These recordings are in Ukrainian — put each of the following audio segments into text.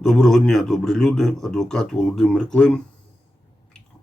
Доброго дня, добрі люди. Адвокат Володимир Клим.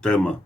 Тема.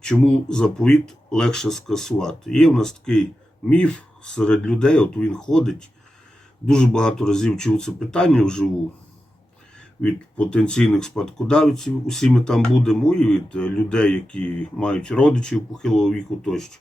Чому заповіт легше скасувати? Є в нас такий міф серед людей, от він ходить. Дуже багато разів чув це питання вживу від потенційних спадкодавців. Усі ми там будемо, і від е, людей, які мають родичів похилого віку тощо.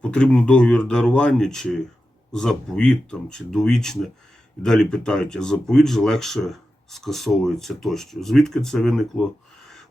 Потрібно договір дарування чи заповіт, там, чи довічне. І далі питають, а заповіт же легше скасовується тощо. Звідки це виникло?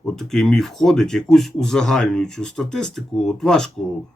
От такий міф входить, якусь узагальнюючу статистику, от важко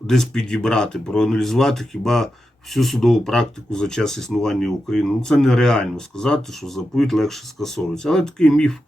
десь підібрати, проаналізувати хіба всю судову практику за час існування України. Ну це нереально сказати, що заповіт легше скасовується. Але такий міф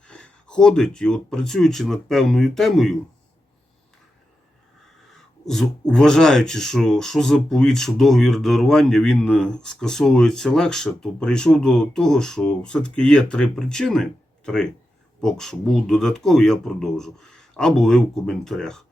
ходить, і от працюючи над певною темою, вважаючи, що, що заповіт, що договір дарування він е, скасовується легше, то прийшов до того, що все-таки є три причини. Три, поки що був додатковий, я продовжу. Або ви в коментарях.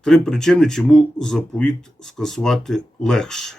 Три причини, чому заповіт скасувати легше.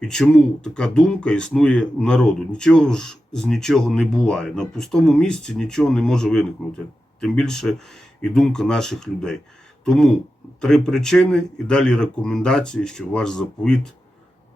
І чому така думка існує в народу? Нічого ж з нічого не буває. На пустому місці нічого не може виникнути. Тим більше і думка наших людей. Тому три причини і далі рекомендації, щоб ваш заповіт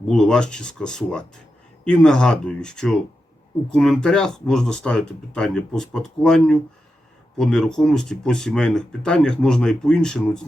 було важче скасувати. І нагадую, що у коментарях можна ставити питання по спадкуванню, по нерухомості, по сімейних питаннях, можна і по іншим,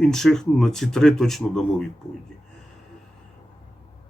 інших на ці три точно дамо відповіді.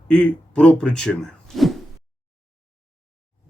І про причини.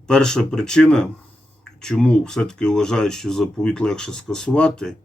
Перша причина, чому все-таки вважаю, що заповіт легше скасувати,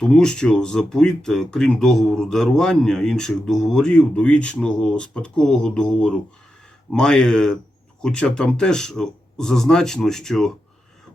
тому що заповіт, е, крім договору дарування, інших договорів, довічного, спадкового договору, має, хоча там теж е, зазначено, що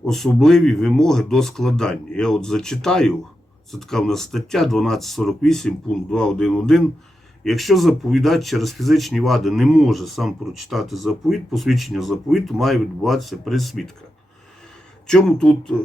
особливі вимоги до складання. Я от зачитаю, це така в нас стаття 1248, пункт 2.1.1. Якщо заповідач через фізичні вади не може сам прочитати заповіт, посвідчення заповіту має відбуватися при свідках. Чому тут е,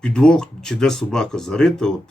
підвох чи де собака зарита, от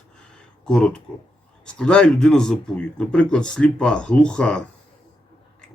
коротко. Складає людина заповіт, наприклад, сліпа, глуха,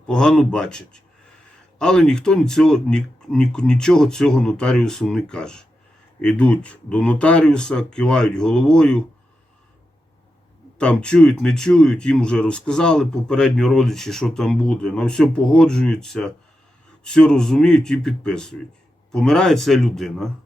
погано бачить. Але ніхто нічого, ні, ні, нічого цього нотаріусу не каже. Йдуть до нотаріуса, кивають головою, там чують, не чують, їм вже розказали попередньо родичі, що там буде. На все погоджуються, все розуміють і підписують. Помирає ця людина.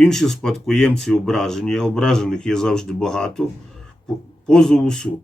Інші спадкоємці ображені, а ображених є завжди багато. По- Позов у суд.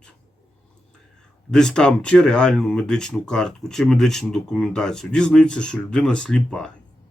Десь там чи реальну медичну картку, чи медичну документацію. Дізнаються, що людина сліпа.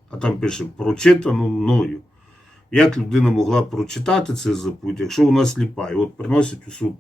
А там пише прочитано мною. Як людина могла прочитати цей заповідь, якщо вона сліпа? І от приносять у суд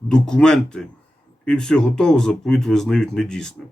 документи, і все готово, заповідь визнають недійсним.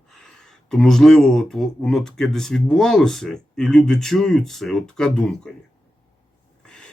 То, можливо, от воно таке десь відбувалося, і люди чують це, от така думка є.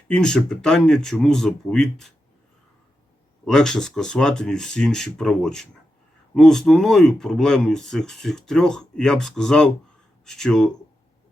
Інше питання, чому заповіт легше скасувати, ніж всі інші правочини. Ну, основною проблемою з цих всіх трьох, я б сказав, що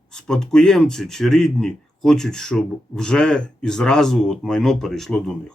спадкоємці чи рідні хочуть, щоб вже і зразу от майно перейшло до них.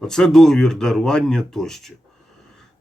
А це договір дарування тощо.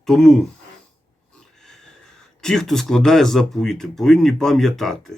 Тому ті, хто складає заповіти, повинні пам'ятати,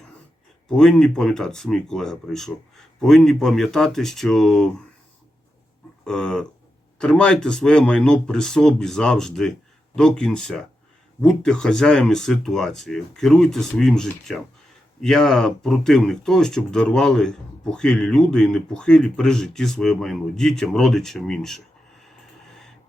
повинні пам'ятати, це мій колега прийшов, повинні пам'ятати, що е, тримайте своє майно при собі завжди до кінця. Будьте хазяями ситуації, керуйте своїм життям. Я противник того, щоб дарували похилі люди і непохилі при житті своє майно дітям, родичам інших.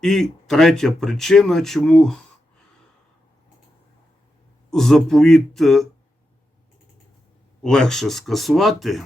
І третя причина, чому заповіт е, легше скасувати.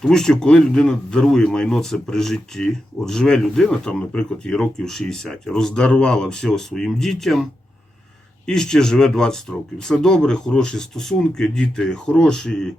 Тому що коли людина дарує майно це при житті, от живе людина, там, наприклад, їй років 60, роздарувала все своїм дітям і ще живе 20 років. Все добре, хороші стосунки, діти хороші.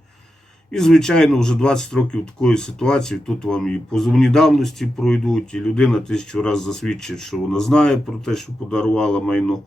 І, звичайно, вже 20 років такої ситуації, тут вам і позовні давності пройдуть, і людина тисячу разів засвідчить, що вона знає про те, що подарувала майно.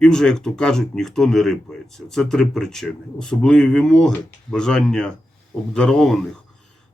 І вже, як то кажуть, ніхто не рипається. Це три причини. Особливі вимоги, бажання обдарованих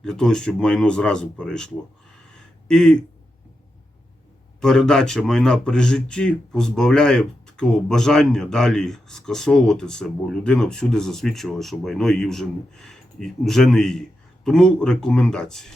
для того, щоб майно зразу перейшло. І передача майна при житті позбавляє такого бажання далі скасовувати це, бо людина всюди засвідчувала, що майно її вже не, вже не її. Тому рекомендації.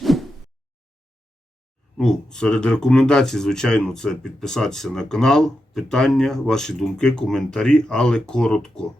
Ну, серед рекомендацій, звичайно, це підписатися на канал, питання, ваші думки, коментарі, але коротко.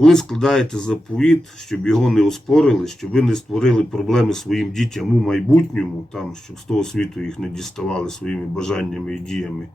Коли складаєте заповіт, щоб його не оспорили, щоб ви не створили проблеми своїм дітям у майбутньому, там, щоб з того світу їх не діставали своїми бажаннями і діями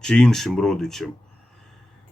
чи іншим родичам,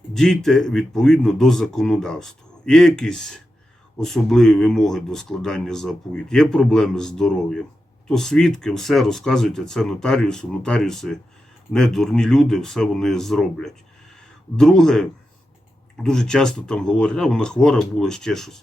дійте відповідно до законодавства. Є якісь особливі вимоги до складання заповіт, є проблеми з здоров'ям, то свідки, все розказуйте це нотаріусу. Нотаріуси не дурні люди, все вони зроблять. Друге, дуже часто там говорять, а вона хвора була ще щось.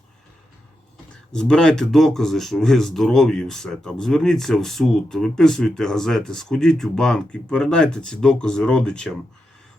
Збирайте докази, що ви здорові і все. Там, зверніться в суд, виписуйте газети, сходіть у банк і передайте ці докази родичам,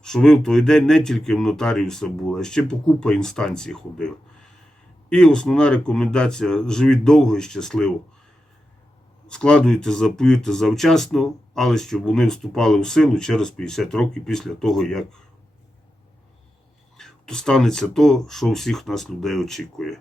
що ви в той день не тільки в нотаріуса були, а ще по купа інстанцій ходили. І основна рекомендація: живіть довго і щасливо. Складуйте заповіти завчасно, але щоб вони вступали в силу через 50 років після того, як то станеться то, що всіх нас людей очікує.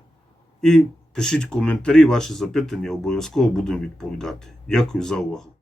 І пишіть коментарі, ваші запитання, обов'язково будемо відповідати. Дякую за увагу.